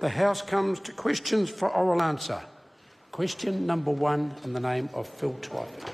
The House comes to questions for oral answer. Question number one in the name of Phil Twyford.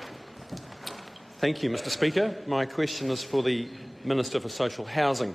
Thank you, Mr Speaker. My question is for the Minister for Social Housing.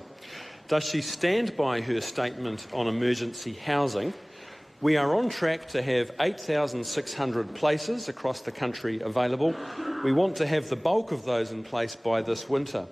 Does she stand by her statement on emergency housing? We are on track to have 8,600 places across the country available. We want to have the bulk of those in place by this winter.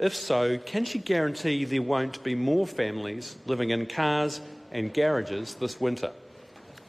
If so, can she guarantee there won't be more families living in cars and garages this winter?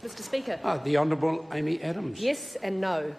Mr Speaker. Ah, the Honourable Amy Adams. Yes and no.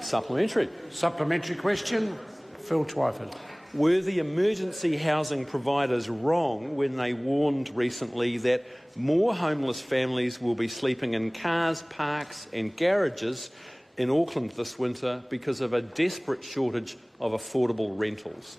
Supplementary. Supplementary question, Phil Twyford. Were the emergency housing providers wrong when they warned recently that more homeless families will be sleeping in cars, parks, and garages in Auckland this winter because of a desperate shortage of affordable rentals?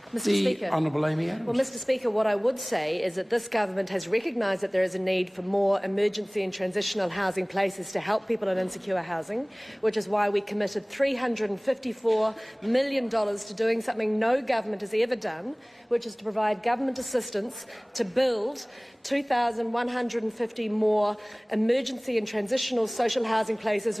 Mr The Speaker. Honourable Amy Adams. Well, Mr Speaker, what I would say is that this government has recognised that there is a need for more emergency and transitional housing places to help people in insecure housing, which is why we committed $354 million to doing something no government has ever done, which is to provide government assistance to build 2,150 more emergency and transitional social housing places,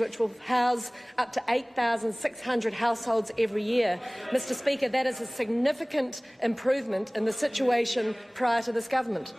which will house up to 8,600 households every year. Mr Speaker, that is a significant improvement in the situation prior to this government.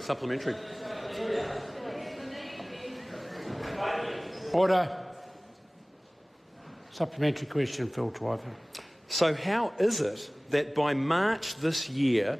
Supplementary. Order. Supplementary question, Phil Twyford. So, how is it that by March this year,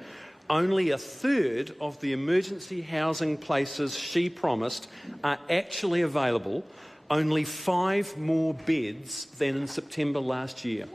only a third of the emergency housing places she promised are actually available, only five more beds than in September last year?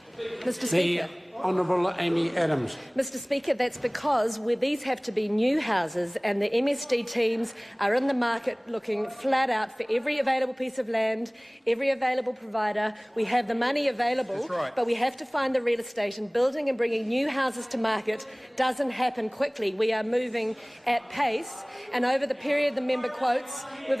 Mr The Speaker. Honourable Amy Adams. Mr Speaker, that's because where these have to be new houses and the MSD teams are in the market looking flat out for every available piece of land, every available provider. We have the money available, right. but we have to find the real estate and building and bringing new houses to market doesn't happen quickly. We are moving at pace and over the period the member quotes, we've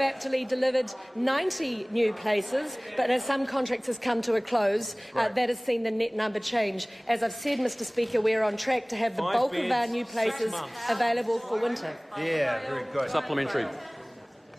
actually delivered 90 new places, but as some contracts has come to a close, uh, that has seen the net number change. As I've said, Mr Speaker, we're on track to have the Five bulk of our new places available for winter. Yeah, very good. Supplementary.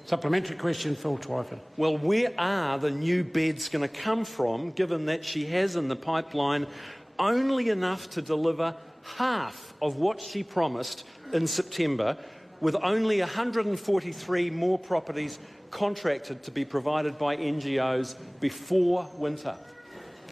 Supplementary question, Phil Twyford. Well, where are the new beds going to come from, given that she has in the pipeline only enough to deliver half of what she promised in September, with only 143 more properties contracted to be provided by NGOs before winter?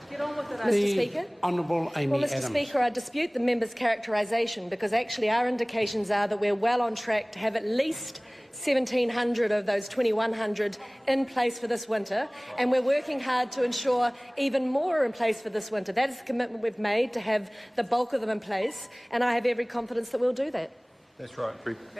Mr The Speaker. Honourable Amy Well, Mr Adams. Speaker, I dispute the member's characterisation because actually our indications are that we're well on track to have at least 1,700 of those 2,100 in place for this winter, and we're working hard to ensure even more are in place for this winter. That is the commitment we've made to have the bulk of them in place, and I have every confidence that we'll do that. That's right.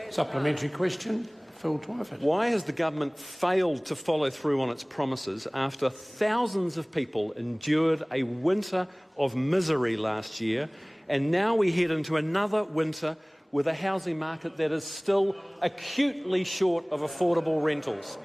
Supplementary question, Phil Twyford. Why has the government failed to follow through on its promises after thousands of people endured a winter of misery last year, and now we head into another winter with a housing market that is still acutely short of affordable rentals?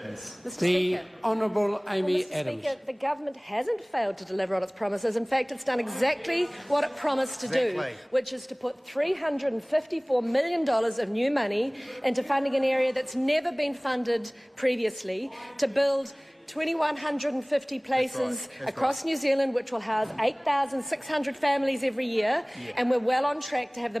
Mr The Speaker. Honourable Well, Amy Mr. Adams. Speaker, the government hasn't failed to deliver on its promises. In fact, it's done exactly what it promised to do, which is to put $354 million of new money into funding an area that's never been funded previously to build 2,150 places That's across New Zealand, which will house 8,600 families every year, and we're well on track to have the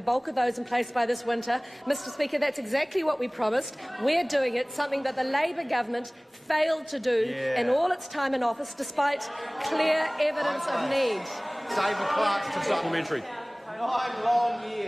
bulk of those in place by this winter. Mr Speaker, that's exactly what we promised. We're doing it, something that the Labor government failed to do in all its time in office, despite clear evidence of need. David Clark's to Supplementary.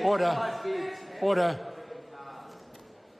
Order. Order.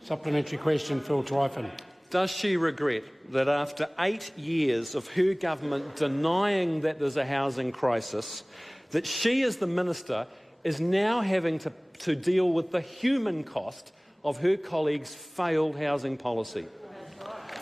Supplementary question, Phil Twyford. Does she regret that after eight years of her government denying that there's a housing crisis, that she, as the minister, is now having to, to deal with the human cost of her colleagues' failed housing policy?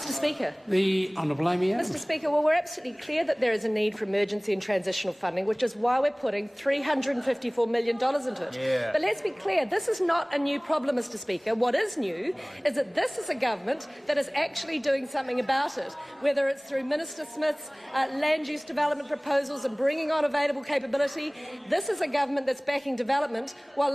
Mr Speaker. The Honourable Amy Mr Speaker, well, we're absolutely clear that there is a need for emergency and transitional funding, which is why we're putting $354 million into it. Yeah. But let's be clear, this is not a new problem, Mr Speaker. What is new is that this is a government that is actually doing something about it, whether it's through Minister Smith's uh, land use development proposals and bringing on available capability. This is a government that's backing development, while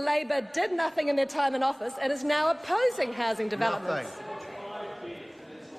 Labor did nothing in their time in office and is now opposing housing developments. Nothing.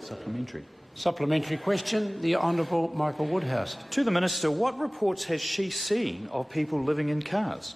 Supplementary. Supplementary question. The Honourable Michael Woodhouse. To the Minister, what reports has she seen of people living in cars?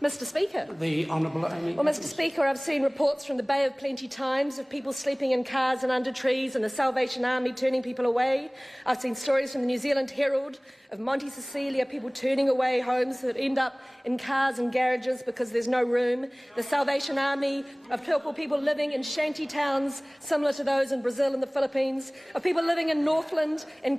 Mr Speaker. The Honourable Amy Well, Mr. Speaker, I've seen reports from the Bay of Plenty Times of people sleeping in cars and under trees and the Salvation Army turning people away. I've seen stories from the New Zealand Herald of Monte Cecilia, people turning away homes that end up in cars and garages because there's no room. The Salvation Army of purple people living in shanty towns similar to those in Brazil and the Philippines, of people living in Northland in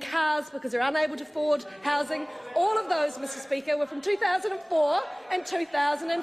cars because they're unable to afford housing. All of those, Mr. Speaker, were from 2004 and 2005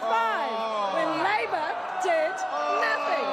when oh. Labor did nothing.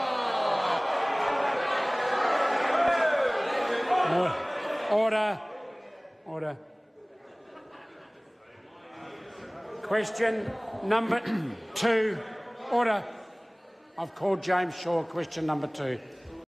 Order. Order. Question number two. Order. I've called James Shaw. Question number two.